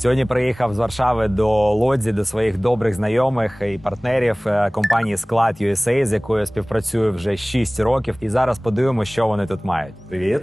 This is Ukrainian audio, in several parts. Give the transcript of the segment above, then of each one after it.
Сьогодні приїхав з Варшави до Лодзі, до своїх добрих знайомих і партнерів е, компанії Склад USA, з якою я співпрацюю вже 6 років. І зараз подивимося, що вони тут мають. Привіт.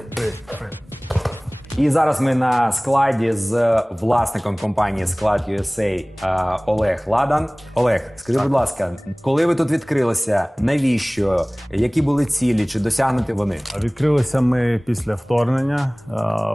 І зараз ми на складі з власником компанії Склад USA е, Олег Ладан. Олег, скажи, будь ласка, коли ви тут відкрилися? Навіщо? Які були цілі? Чи досягнути вони? Відкрилися ми після вторгнення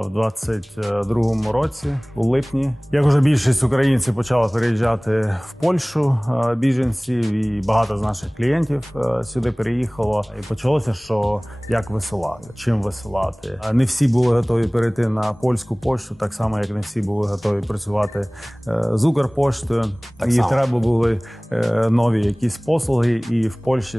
в 22-му році, у липні. Як уже більшість українців почали переїжджати в Польщу біженців, і багато з наших клієнтів сюди переїхало. І почалося, що як висилати, чим висилати. Не всі були готові перейти на польську пошту, так само як не всі були готові працювати е, з Укрпоштою. Так і само. треба були е, нові якісь послуги, і в Польщі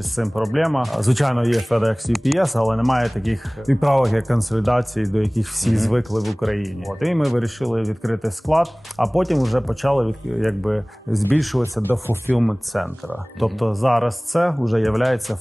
з цим проблема. Звичайно, є FedEx UPS, але немає таких відправок як консолідації, до яких всі звикли в Україні. От і ми вирішили відкрити склад, а потім вже почали від, якби збільшуватися до fulfillment центра. Тобто зараз це вже є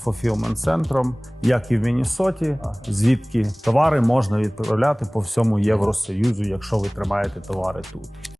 fulfillment центром, як і в Міннесоті, звідки товари можна відправляти по всьому Євросоюзу, якщо ви тримаєте товари тут.